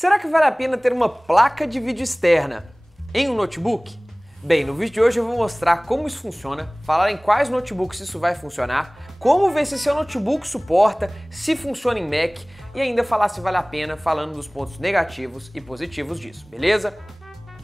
Será que vale a pena ter uma placa de vídeo externa em um notebook? Bem, no vídeo de hoje eu vou mostrar como isso funciona, falar em quais notebooks isso vai funcionar, como ver se seu notebook suporta, se funciona em Mac e ainda falar se vale a pena falando dos pontos negativos e positivos disso, beleza?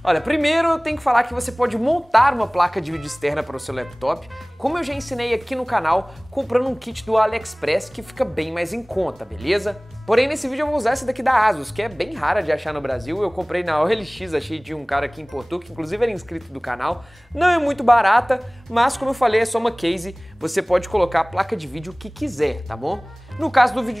Olha, primeiro eu tenho que falar que você pode montar uma placa de vídeo externa para o seu laptop, como eu já ensinei aqui no canal, comprando um kit do AliExpress que fica bem mais em conta, beleza? Porém, nesse vídeo eu vou usar essa daqui da Asus, que é bem rara de achar no Brasil. Eu comprei na OLX, achei de um cara aqui em Porto, que inclusive era inscrito do canal. Não é muito barata, mas como eu falei, é só uma case. Você pode colocar a placa de vídeo que quiser, tá bom? No caso do vídeo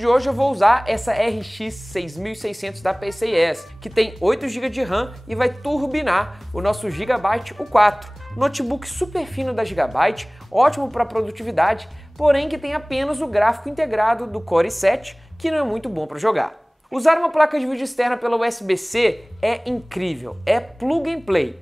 de hoje eu vou usar essa RX 6600 da PCIe, que tem 8 GB de RAM e vai turbinar o nosso Gigabyte U4. Notebook super fino da Gigabyte, ótimo para produtividade, porém que tem apenas o gráfico integrado do Core i7, que não é muito bom para jogar. Usar uma placa de vídeo externa pela USB-C é incrível, é plug and play.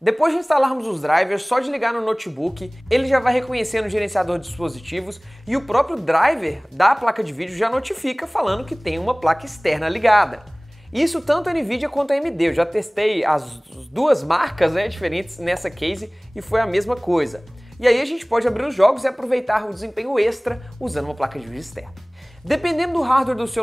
Depois de instalarmos os drivers, só de ligar no notebook, ele já vai reconhecendo o gerenciador de dispositivos e o próprio driver da placa de vídeo já notifica falando que tem uma placa externa ligada. Isso tanto a Nvidia quanto a AMD. Eu já testei as duas marcas né, diferentes nessa case e foi a mesma coisa. E aí a gente pode abrir os jogos e aproveitar o desempenho extra usando uma placa de vídeo externa. Dependendo do hardware do seu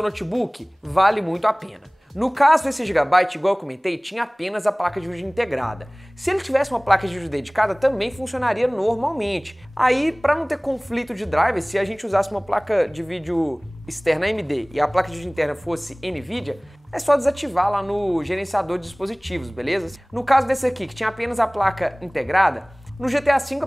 notebook, vale muito a pena. No caso desse Gigabyte, igual eu comentei, tinha apenas a placa de vídeo integrada. Se ele tivesse uma placa de vídeo dedicada, também funcionaria normalmente. Aí, para não ter conflito de driver, se a gente usasse uma placa de vídeo externa AMD e a placa de vídeo interna fosse NVIDIA, é só desativar lá no gerenciador de dispositivos, beleza? No caso desse aqui, que tinha apenas a placa integrada, no GTA V a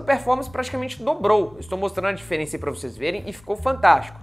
performance praticamente dobrou. Estou mostrando a diferença para vocês verem e ficou fantástico.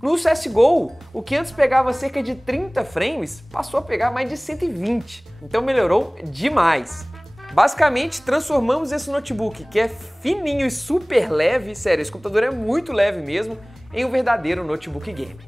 No CSGO, o que antes pegava cerca de 30 frames, passou a pegar mais de 120. Então melhorou demais. Basicamente, transformamos esse notebook, que é fininho e super leve, sério, esse computador é muito leve mesmo, em um verdadeiro notebook game.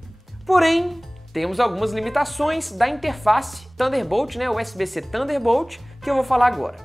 Porém, temos algumas limitações da interface Thunderbolt, né, USB-C Thunderbolt, que eu vou falar agora.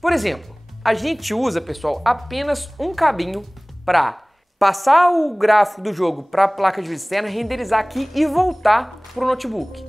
Por exemplo, a gente usa, pessoal, apenas um cabinho para passar o gráfico do jogo para a placa de vídeo externa, renderizar aqui e voltar para o notebook.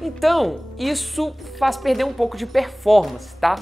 Então, isso faz perder um pouco de performance, tá?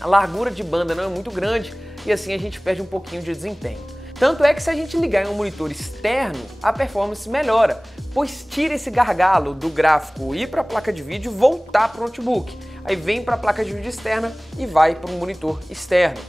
A largura de banda não é muito grande e assim a gente perde um pouquinho de desempenho. Tanto é que se a gente ligar em um monitor externo, a performance melhora, pois tira esse gargalo do gráfico ir para a placa de vídeo voltar para o notebook. Aí vem para a placa de vídeo externa e vai para um monitor externo.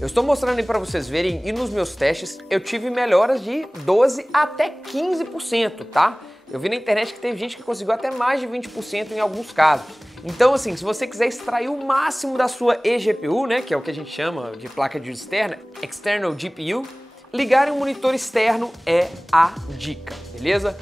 Eu estou mostrando aí para vocês verem e nos meus testes eu tive melhoras de 12 até 15%, tá? Eu vi na internet que teve gente que conseguiu até mais de 20% em alguns casos. Então, assim, se você quiser extrair o máximo da sua eGPU, né, que é o que a gente chama de placa de externa, External GPU, ligar em um monitor externo é a dica, beleza?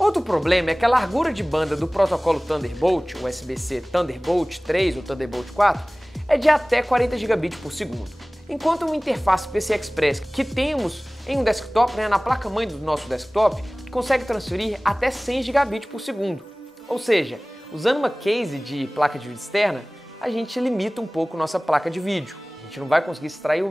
Outro problema é que a largura de banda do protocolo Thunderbolt, USB-C Thunderbolt 3 ou Thunderbolt 4, é de até 40 gigabits por segundo. Enquanto uma interface PCI Express que temos em um desktop, né, na placa-mãe do nosso desktop, consegue transferir até 100 gigabits por segundo. Ou seja, usando uma case de placa de vídeo externa, a gente limita um pouco nossa placa de vídeo. A gente não vai conseguir extrair o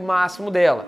máximo dela.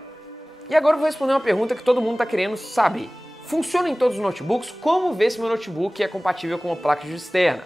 E agora eu vou responder uma pergunta que todo mundo está querendo saber. Funciona em todos os notebooks? Como ver se meu notebook é compatível com uma placa de externa?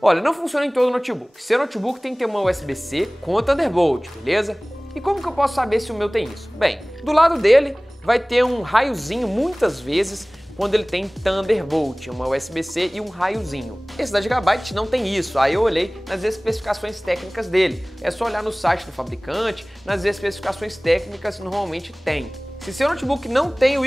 Olha, não funciona em todo notebook. Seu notebook tem que ter uma USB-C com Thunderbolt, beleza? E como que eu posso saber se o meu tem isso? Bem, do lado dele vai ter um raiozinho muitas vezes quando ele tem Thunderbolt, uma USB-C e um raiozinho. Esse da Gigabyte não tem isso, aí eu olhei nas especificações técnicas dele. É só olhar no site do fabricante, nas especificações técnicas normalmente tem. Se seu notebook não tem o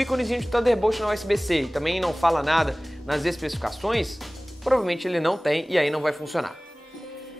íconezinho de Thunderbolt na USB-C e também não fala nada nas especificações, provavelmente ele não tem e aí não vai funcionar.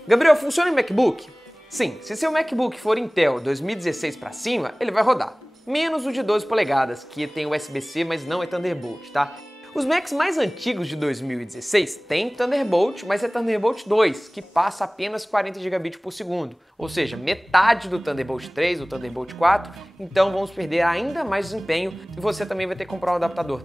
Gabriel, funciona em MacBook? Sim, se seu MacBook for Intel 2016 para cima, ele vai rodar. Menos o de 12 polegadas, que tem USB-C, mas não é Thunderbolt, tá? Os Macs mais antigos de 2016 têm Thunderbolt, mas é Thunderbolt 2, que passa apenas 40 GB por segundo, ou seja, metade do Thunderbolt 3 ou Thunderbolt 4, então vamos perder ainda mais desempenho e você também vai ter que comprar um adaptador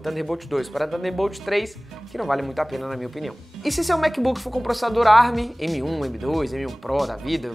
Thunderbolt 2 para Thunderbolt 3, que não vale muito a pena na minha opinião. E se seu MacBook for com processador ARM, M1, M2, M1 Pro da vida,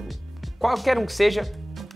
qualquer um que seja,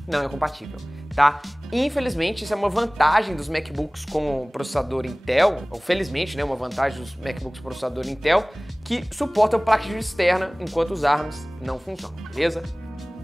não é compatível, tá? Infelizmente, isso é uma vantagem dos MacBooks com processador Intel, ou felizmente, né, uma vantagem dos MacBooks com processador Intel, que suportam placa de externa enquanto os ARMS não funcionam, beleza?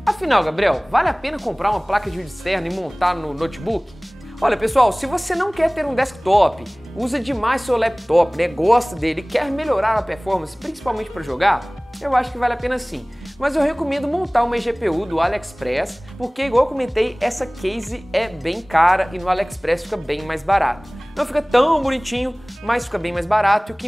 Afinal, Gabriel, vale a pena comprar uma placa de vídeo externa e montar no notebook? Olha, pessoal, se você não quer ter um desktop, usa demais seu laptop, né, gosta dele, quer melhorar a performance, principalmente para jogar, eu acho que vale a pena sim. Mas eu recomendo montar uma GPU do AliExpress, porque igual eu comentei, essa case é bem cara e no AliExpress fica bem mais barato. Não fica tão bonitinho, mas fica bem mais barato e o que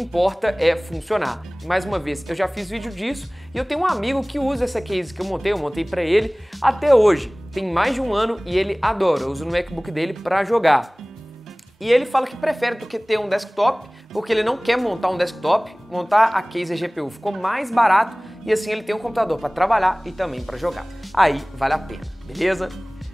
importa é funcionar. Mais uma vez, eu já fiz vídeo disso e eu tenho um amigo que usa essa case que eu montei, eu montei para ele até hoje. Tem mais de um ano e ele adora, uso no MacBook dele para jogar. E ele fala que prefere do que ter um desktop, porque ele não quer montar um desktop, montar a case GPU ficou mais barato e assim ele tem um computador para trabalhar e também para jogar. Aí vale a pena, beleza?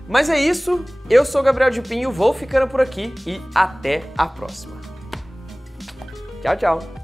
Mas é isso, eu sou Gabriel de Pinho, vou ficando por aqui e até a próxima. Tchau, tchau!